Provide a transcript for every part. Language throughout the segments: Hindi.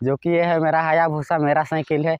जो कि ये है मेरा हयाभूसा मेरा साइकिल है।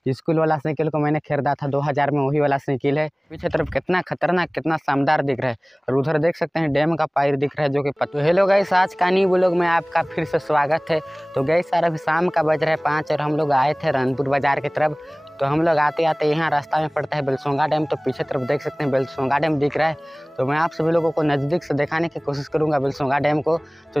स्कूल वाला साइकिल को मैंने खरीदा था 2000 में, वही वाला साइकिल है। पीछे तरफ़ कितना खतरनाक, कितना शानदार दिख रहा है। और उधर देख सकते हैं डैम का पायर दिख रहा है जो कि पत्थर हेलो गई आज का नहीं लोग में आपका फिर से स्वागत है। तो गई सर, अभी शाम का बज रहा है पाँच और हम लोग आए थे रनपुर बाज़ार की तरफ़। तो हम लोग आते आते यहाँ रास्ता में पड़ता है बेलसोंगा डैम। तो पीछे तरफ़ देख सकते हैं बेलसोंगा डैम दिख रहा है। तो मैं आप सभी लोगों को नज़दीक से दिखाने की कोशिश करूँगा बेलसोंगा डैम को। तो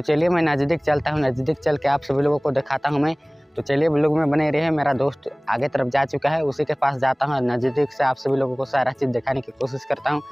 चलिए मैं नज़दीक चलता हूँ। नज़दीक चल के आप सभी लोगों को दिखाता हूँ मैं। तो चलिए, लोग में बने रहे मेरा दोस्त आगे तरफ़ जा चुका है, उसी के पास जाता हूँ। नज़दीक से आप सभी लोगों को सारा चीज़ दिखाने की कोशिश करता हूँ।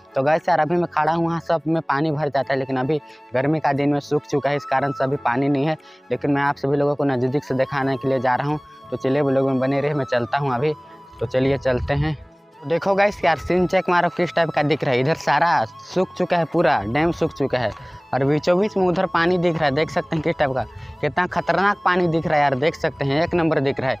तो गए सर अभी मैं खड़ा हूँ वहाँ सब में पानी भर जाता है, लेकिन अभी गर्मी का दिन में सूख चुका है, इस कारण से अभी पानी नहीं है। लेकिन मैं आप सभी लोगों को नज़दीक से दिखाने के लिए जा रहा हूँ। तो चलिए वो लोग में बने रहे मैं चलता हूँ अभी। तो चलिए, चलते हैं। देखो गाइस यार सीन चेक मारो किस टाइप का दिख रहा है। इधर सारा सूख चुका है पूरा डैम सूख चुका है। और बीचों बीच में उधर पानी दिख रहा है, देख सकते हैं किस टाइप का। कितना खतरनाक पानी दिख रहा है यार, देख सकते हैं, एक नंबर दिख रहा है।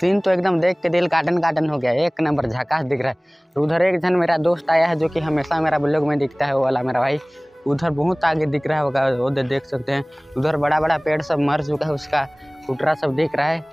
सीन तो एकदम देख के दिल गार्डन गार्डन हो गया एक नंबर झकास दिख रहा है। तो उधर एक जन मेरा दोस्त आया है जो कि हमेशा मेरा ब्लॉग में दिखता है, वो वाला मेरा भाई। उधर बहुत आगे दिख रहा होगा, वो देख सकते हैं। उधर बड़ा बड़ा पेड़ सब मर चुका है, उसका कुटरा सब दिख रहा है।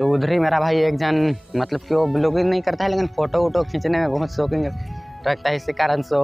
तो उधर ही मेरा भाई एक जन मतलब कि वो ब्लॉगिंग नहीं करता है, लेकिन फ़ोटो वोटो खींचने में बहुत शौकीन रखता है, इसी कारण से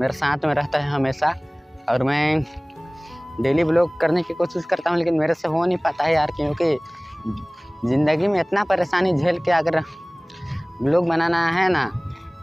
मेरे साथ में रहता है हमेशा। और मैं डेली ब्लॉग करने की कोशिश करता हूँ, लेकिन मेरे से हो नहीं पाता है यार, क्योंकि ज़िंदगी में इतना परेशानी झेल के अगर ब्लॉग बनाना है ना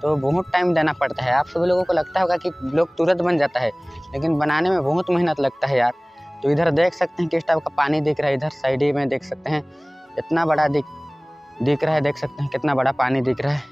तो बहुत टाइम देना पड़ता है। आप सभी लोगों को लगता होगा कि ब्लॉग तुरंत बन जाता है, लेकिन बनाने में बहुत मेहनत लगता है यार। तो इधर देख सकते हैं किस टाइप का पानी दिख रहा है, इधर साइड ही में देख सकते हैं। इतना बड़ा दिख दिख रहा है, देख सकते हैं कितना बड़ा पानी दिख रहा है।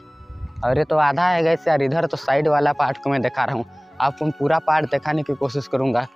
और ये तो आधा है गैस यार, इधर तो साइड वाला पार्ट को मैं दिखा रहा हूँ। आपको पूरा पार्ट दिखाने की कोशिश करूँगा।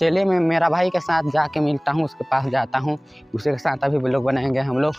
चलिए मैं मेरा भाई के साथ जाके मिलता हूँ, उसके पास जाता हूँ। उसी के साथ अभी ब्लॉग बनाएँगे हम लोग।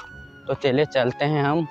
तो चलिए चलते हैं हम।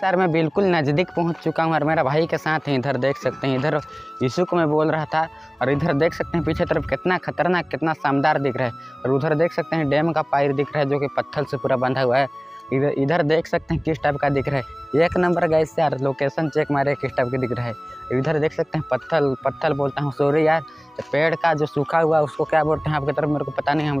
सर, मैं बिल्कुल नज़दीक पहुँच चुका हूँ और मेरा भाई के साथ हैं, इधर देख सकते हैं, इधर यीशु को मैं बोल रहा था। और इधर देख सकते हैं पीछे तरफ़ कितना खतरनाक, कितना शानदार दिख रहा है। और उधर देख सकते हैं डैम का पायर दिख रहा है जो कि पत्थर से पूरा बंधा हुआ है। इधर इधर देख सकते हैं किस टाइप का दिख रहा है। एक नंबर गैस यार लोकेशन चेक मारे किस टाइप के दिख रहा है। इधर देख सकते हैं पत्थर पत्थर बोलता हूँ सॉरी यार तो पेड़ का जो सूखा हुआ उसको क्या बोलते हैं आपकी तरफ़? मेरे को पता नहीं, हम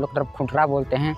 लोग तरफ़ खुटरा बोलते हैं।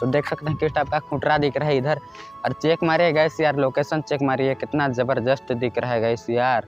तो देख सकते हैं किस टाइप का खुटरा दिख रहा है इधर। और चेक मारिए गैस यार लोकेशन चेक मारिए कितना ज़बरदस्त दिख रहा है गए यार।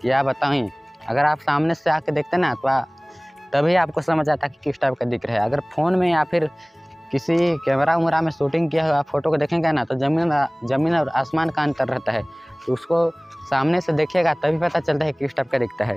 क्या बताएँ अगर आप सामने से आके देखते ना तो तभी आपको समझ आता कि किस टाइप का दिख रहा है। अगर फ़ोन में या फिर किसी कैमरा उमरा में शूटिंग किया हुआ फ़ोटो को देखेंगे ना तो ज़मीन ज़मीन और आसमान का अंतर रहता है। तो उसको सामने से देखिएगा तभी पता चलता है किस टाइप का दिखता है।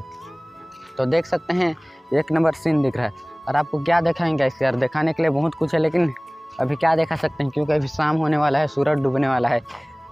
तो देख सकते हैं, एक नंबर सीन दिख रहा है। और आपको क्या दिखाएँगे इसके यार? दिखाने के लिए बहुत कुछ है, लेकिन अभी क्या दिखा सकते हैं? क्योंकि अभी शाम होने वाला है, सूरज डूबने वाला है।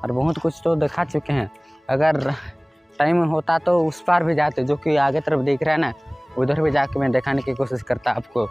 और बहुत कुछ तो दिखा चुके हैं। अगर टाइम होता तो उस पार भी जाते, जो कि आगे तरफ़ देख रहा है ना, उधर भी जाके मैं दिखाने की कोशिश करता आपको।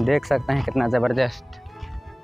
देख सकते हैं कितना ज़बरदस्त।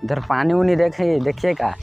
इधर पानी उनी देखिए देखिएगा।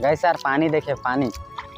गैस यार, पानी देखिए, पानी।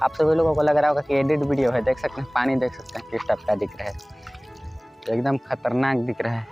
आप सभी लोगों को लग रहा होगा कि एडिट वीडियो है, देख सकते हैं, पानी देख सकते हैं, किस टाइप का दिख रहा है। एकदम खतरनाक दिख रहा है।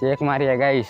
चेक मारिए गाइस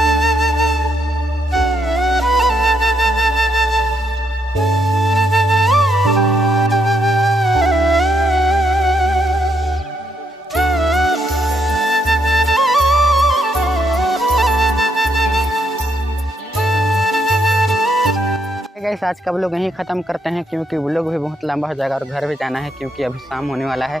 गाइस, आज का ब्लॉग यहीं ख़त्म करते हैं? क्योंकि ब्लॉग भी बहुत लंबा हो जाएगा और घर भी जाना है, क्योंकि अभी शाम होने वाला है।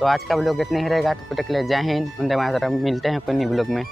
तो आज का ब्लॉग इतना ही रहेगा? तो कुछ के लिए जय हिंद उनके मिलते हैं कोई नहीं ब्लॉग में।